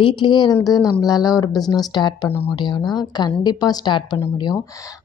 வீட்லேயே இருந்து நம்மளால ஒரு பிஸ்னஸ் ஸ்டார்ட் பண்ண முடியும்னா கண்டிப்பாக ஸ்டார்ட் பண்ண முடியும்.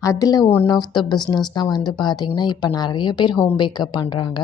அதில் ஒன் ஆஃப் த பிஸ்னஸ் தான் வந்து பார்த்திங்கன்னா இப்போ நிறைய பேர் ஹோம் பேக்கப் பண்ணுறாங்க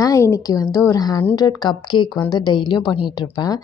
நான் இன்றைக்கி வந்து ஒரு ஹண்ட்ரட் கப் கேக் வந்து டெய்லியும் பண்ணிகிட்ருப்பேன்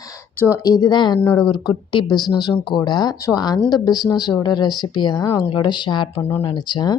ஸோ இதுதான் என்னோடய ஒரு குட்டி பிஸ்னஸும் கூட. ஸோ அந்த பிஸ்னஸோட ரெசிபியை தான் அவங்களோட ஷேர் பண்ணணும்னு நினச்சேன்.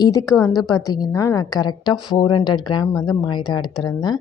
இதுக்கு வந்து பார்த்திங்கன்னா நான் கரெக்டாக ஃபோர் ஹண்ட்ரட் கிராம் வந்து மைதா எடுத்திருந்தேன்.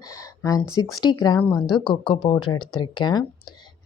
அண்ட் சிக்ஸ்டி கிராம் வந்து கொக்கோ பவுடர் எடுத்திருக்கேன்.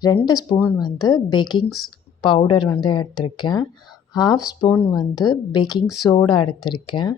ரெண்டு ஸ்பூன் வந்து பேக்கிங்ஸ் பவுடர் வந்து எடுத்திருக்கேன். ஹாஃப் ஸ்பூன் வந்து பேக்கிங் சோடா எடுத்திருக்கேன்.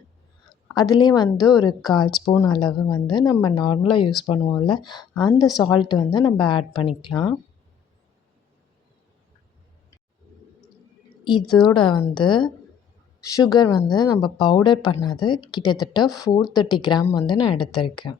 அதுலேயே வந்து ஒரு கால் ஸ்பூன் அளவு வந்து நம்ம நார்மலாக யூஸ் பண்ணுவோம்ல அந்த சால்ட் வந்து நம்ம ஆட் பண்ணிக்கலாம். இதோட வந்து சுகர் வந்து நம்ம பவுடர் பண்ணது. கிட்டத்தட்ட ஃபோர் தேர்ட்டி கிராம் வந்து நான் எடுத்திருக்கேன்.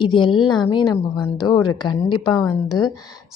இது எல்லாமே நம்ம வந்து ஒரு கண்டிப்பாக வந்து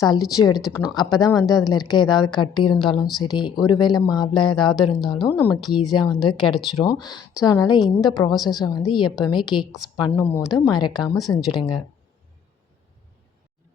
சலித்து எடுத்துக்கணும். அப்போ தான் வந்து அதில் இருக்க ஏதாவது கட்டி இருந்தாலும் சரி ஒருவேளை மாவில் ஏதாவது இருந்தாலும் நமக்கு ஈஸியாக வந்து கிடச்சிரும். ஸோ அதனால் இந்த ப்ராசஸை வந்து எப்போவுமே கேக்ஸ் பண்ணும்போது மறக்காமல் செஞ்சுடுங்க.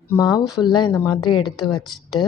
மாவு ஃபுல்லாக இந்த மாதிரி எடுத்து வச்சுட்டு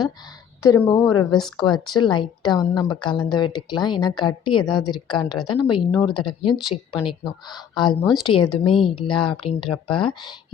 திரும்பவும் ஒரு விஸ்க் வச்சு லைட்டாக வந்து நம்ம கலந்து விட்டுக்கலாம். ஏன்னா கட்டி ஏதாவது இருக்கான்றதை நம்ம இன்னொரு தடவையும் செக் பண்ணிக்கணும். ஆல்மோஸ்ட் எதுவுமே இல்லை அப்படின்றப்ப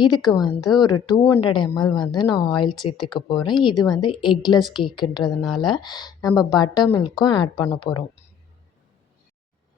இதுக்கு வந்து ஒரு டூ ஹண்ட்ரட் எம்எல் வந்து நான் ஆயில் சேர்த்துக்க போகிறேன் இது வந்து எக்லெஸ் கேக்குன்றதுனால நம்ம பட்டர் மில்க்கும் ஆட் பண்ண போகிறோம்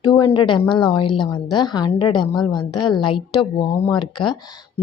டூ ஹண்ட்ரட் எம்எல் ஆயிலில் வந்து ஹண்ட்ரட் எம்எல் வந்து லைட்டாக வார்மாக இருக்க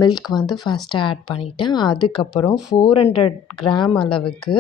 மில்க் வந்து ஃபஸ்ட்டு ஆட் பண்ணிவிட்டேன் அதுக்கப்புறம் ஃபோர் ஹண்ட்ரட் கிராம் அளவுக்கு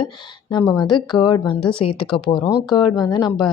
நம்ம வந்து கேர்ட் வந்து சேர்த்துக்க போகிறோம் கேர்ட் வந்து நம்ம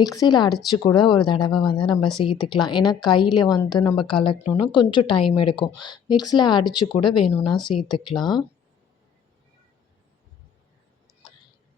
மிக்சியில் அடித்து கூட ஒரு தடவை வந்து நம்ம சேர்த்துக்கலாம். ஏன்னா கையில் வந்து நம்ம கலக்கணுன்னா கொஞ்சம் டைம் எடுக்கும். மிக்சியில் அடித்து கூட வேணும்னா சேர்த்துக்கலாம்.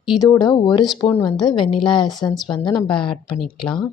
இதோட ஒரு ஸ்பூன் வந்து வெண்ணிலா எசன்ஸ் வந்து நம்ம ஆட் பண்ணிக்கலாம்.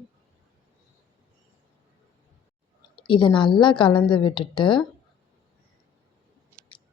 இதை நல்லா கலந்து விட்டுட்டு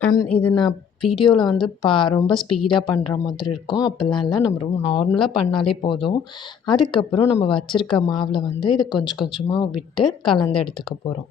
அண்ட் இது நான் வீடியோவில் வந்து பா ரொம்ப ஸ்பீடாக பண்ணுற மாதிரி இருக்கும். அப்போல்லாம் இல்லை. நம்ம ரொம்ப நார்மலாக பண்ணாலே போதும். அதுக்கப்புறம் நம்ம வச்சுருக்க மாவில் வந்து இதை கொஞ்சம் கொஞ்சமாக விட்டு கலந்து எடுத்துக்க போகிறோம்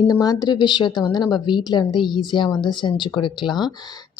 இந்த மாதிரி விஷயத்த வந்து நம்ம வீட்டில் இருந்து ஈஸியாக வந்து செஞ்சு கொடுக்கலாம்.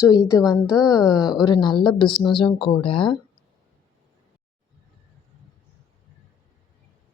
ஸோ இது வந்து ஒரு நல்ல பிஸ்னஸும் கூட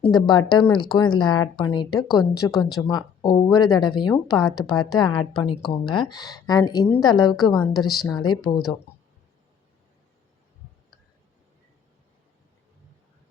இந்த பட்டர் மில்க்கும் இதில் ஆட் பண்ணிவிட்டு கொஞ்சம் கொஞ்சமாக ஒவ்வொரு தடவையும் பார்த்து பார்த்து ஆட் பண்ணிக்கோங்க. அண்ட் இந்த அளவுக்கு வந்துருச்சுனாலே போதும்.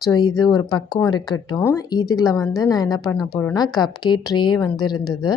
ஸோ இது ஒரு பக்கம் இருக்கட்டும். இதில் வந்து நான் என்ன பண்ண போகிறேன்னா கப் கேக் ட்ரே வந்து இருந்தது.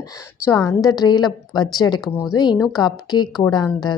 ஸோ அந்த ட்ரேயில் வச்சு எடுக்கும்போது இன்னும் கப் கேக்கோட அந்த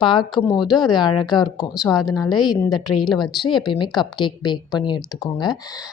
பார்க்கும்போது அது அழகாக இருக்கும். ஸோ அதனால் இந்த ட்ரேயில் வச்சு எப்பயுமே கப் கேக் பேக் பண்ணி எடுத்துக்கோங்க.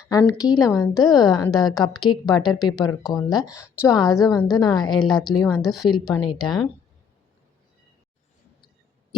அண்ட் கீழே வந்து அந்த கப் கேக் பட்டர் பேப்பர் இருக்கும்ல. ஸோ அதை வந்து நான் எல்லாத்துலேயும் வந்து ஃபில் பண்ணிட்டேன்.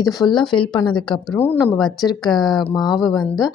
இது ஃபுல்லாக ஃபில் பண்ணதுக்கப்புறம் நம்ம வச்சுருக்க மாவு வந்து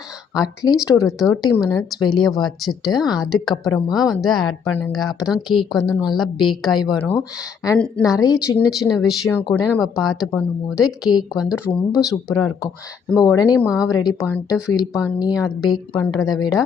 அட்லீஸ்ட் ஒரு தேர்ட்டி மினிட்ஸ் வெளியே வச்சுட்டு அதுக்கப்புறமா வந்து ஆட் பண்ணுங்கள் அப்போ தான் கேக் வந்து நல்லா பேக் ஆகி வரும். அண்ட் நிறைய சின்ன சின்ன விஷயம் கூட நம்ம பார்த்து பண்ணும்போது கேக் வந்து ரொம்ப சூப்பராக இருக்கும். நம்ம உடனே மாவு ரெடி பண்ணிட்டு ஃபில் பண்ணி அது பேக் பண்ணுறத விட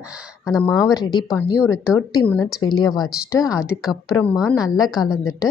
அந்த மாவை ரெடி பண்ணி ஒரு தேர்ட்டி மினிட்ஸ் வெளியே வச்சுட்டு அதுக்கப்புறமா நல்லா கலந்துட்டு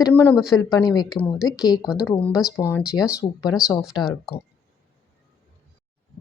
திரும்ப நம்ம ஃபில் பண்ணி வைக்கும்போது கேக் வந்து ரொம்ப ஸ்பான்ஜியாக சூப்பராக சாஃப்டாக இருக்கும்.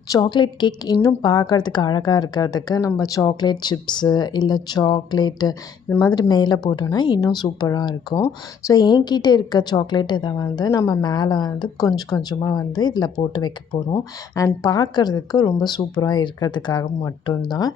சாக்லேட் கேக் இன்னும் பார்க்குறதுக்கு அழகாக இருக்கிறதுக்கு நம்ம சாக்லேட் சிப்ஸு இல்லை சாக்லேட்டு இந்த மாதிரி மேலே போட்டோன்னா இன்னும் சூப்பராக இருக்கும். ஸோ என்கிட்ட இருக்க சாக்லேட் இதை வந்து நம்ம மேலே வந்து கொஞ்சம் கொஞ்சமாக வந்து இதில் போட்டு வைக்க போகிறோம். அண்ட் பார்க்குறதுக்கு ரொம்ப சூப்பராக இருக்கிறதுக்காக மட்டும்தான்.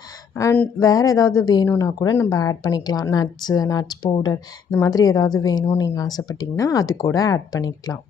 அண்ட் வேறு ஏதாவது வேணும்னா கூட நம்ம ஆட் பண்ணிக்கலாம். நட்ஸு நட்ஸ் பவுடர் இந்த மாதிரி ஏதாவது வேணும்னு நீங்கள் ஆசைப்பட்டிங்கன்னா அது கூட ஆட் பண்ணிக்கலாம்.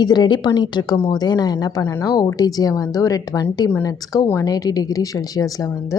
இது ரெடி பண்ணிகிட்ருக்கும் போதே நான் என்ன பண்ணேன்னா ஓடிஜியை வந்து ஒரு டுவெண்ட்டி மினிட்ஸ்க்கு ஒன் எயிட்டி டிகிரி செல்சியஸில் வந்து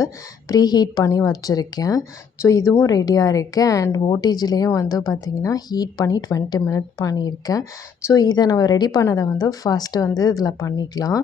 ப்ரீ ஹீட் பண்ணி வச்சுருக்கேன். ஸோ இதுவும் ரெடியாக இருக்குது அண்ட் ஓடிஜிலையும் வந்து பார்த்திங்கன்னா ஹீட் பண்ணி டுவெண்ட்டி மினிட் பண்ணியிருக்கேன். ஸோ இதை நம்ம ரெடி பண்ணதை வந்து ஃபஸ்ட்டு வந்து இதில் பண்ணிக்கலாம்.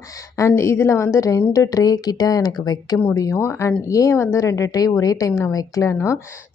அண்ட் இதில் வந்து ரெண்டு ட்ரே கிட்ட எனக்கு வைக்க முடியும். அண்ட் ஏன் வந்து ரெண்டு ட்ரே ஒரே டைம் நான் வைக்கலன்னா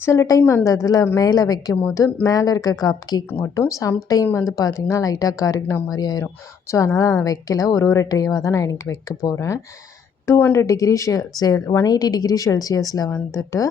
சில டைம் அந்த இதில் மேலே வைக்கும் போது மேலே இருக்க கப் கேக் மட்டும் சம்டைம் வந்து பார்த்திங்கன்னா லைட்டாக கருகின மாதிரி ஆயிரும். ஸோ அதனால் அதை வைக்கல. ஒரு ஒரு ட்ரேவாக தான் நான் இன்றைக்கி வைக்க போகிறேன் டூ ஹண்ட்ரட் டிகிரி செல் ஒன் எயிட்டி டிகிரி செல்சியஸில் வந்துட்டு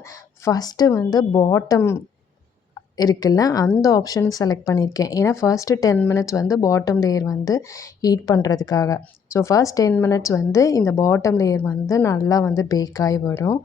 ஃபஸ்ட்டு வந்து பாட்டம் இருக்குல்ல அந்த ஆப்ஷன் செலக்ட் பண்ணியிருக்கேன். ஏன்னா ஃபர்ஸ்ட்டு டென் மினிட்ஸ் வந்து பாட்டம் லேயர் வந்து ஹீட் பண்ணுறதுக்காக ஸோ ஃபர்ஸ்ட் டென் மினிட்ஸ் வந்து இந்த பாட்டம் லேயர் வந்து நல்லா வந்து பேக் ஆகி வரும்.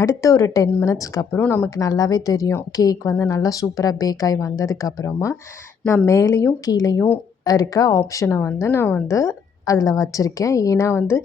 அடுத்த ஒரு டென் மினிட்ஸ்க்கு அப்புறம் நமக்கு நல்லாவே தெரியும். கேக் வந்து நல்லா சூப்பராக பேக் ஆகி வந்ததுக்கப்புறமா நான் மேலேயும் கீழேயும் இருக்க ஆப்ஷனை வந்து நான் வந்து அதில் வச்சுருக்கேன். ஏன்னா வந்து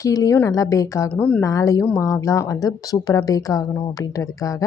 கீழேயும் நல்லா பேக் ஆகணும் மேலேயும் மாவுலாம் வந்து சூப்பராக பேக் ஆகணும் அப்படின்றதுக்காக.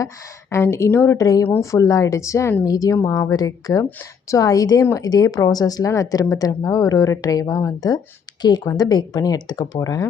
அண்ட் இன்னொரு ட்ரேவும் ஃபுல்லாகிடுச்சு அண்ட் மீதியும் மாவு இருக்குது ஸோ இதே இதே ப்ராசஸில் நான் திரும்ப திரும்ப ஒரு ஒரு ட்ரேவாக வந்து கேக் வந்து பேக் பண்ணி எடுத்துக்க போகிறேன்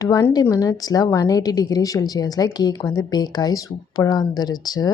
டுவெண்ட்டி மினிட்ஸில் ஒன் எயிட்டி டிகிரி செல்சியஸில் கேக் வந்து பேக் ஆகி சூப்பராக வந்துருச்சு.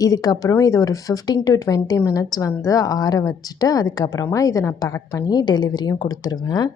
இதுக்கப்புறம் இது ஒரு ஃபிஃப்டீன் டு டுவெண்ட்டி மினிட்ஸ் வந்து ஆற வச்சுட்டு அதுக்கப்புறமா இதை நான் பேக் பண்ணி டெலிவரியும் கொடுத்துருவேன்.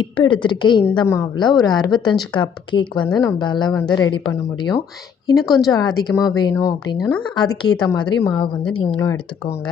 இப்போ எடுத்திருக்க இந்த மாவில் ஒரு அறுபத்தஞ்சு கப் கேக் வந்து நம்மளால் வந்து ரெடி பண்ண முடியும். இன்னும் கொஞ்சம் அதிகமாக வேணும் அப்படின்னா அதுக்கேற்ற மாதிரி மாவு வந்து நீங்களும் எடுத்துக்கோங்க.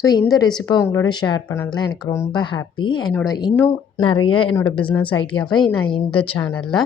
ஸோ இந்த ரெசிப்பை உங்களோட ஷேர் பண்ணதில் எனக்கு ரொம்ப ஹாப்பி என்னோடய இன்னும் நிறைய என்னோடய பிஸ்னஸ் ஐடியாவை நான் இந்த சேனலில்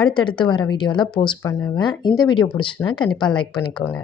அடுத்தடுத்து வர வீடியோவில் போஸ்ட் பண்ணுவேன். இந்த வீடியோ பிடிச்சுன்னா கண்டிப்பாக லைக் பண்ணிக்கோங்க.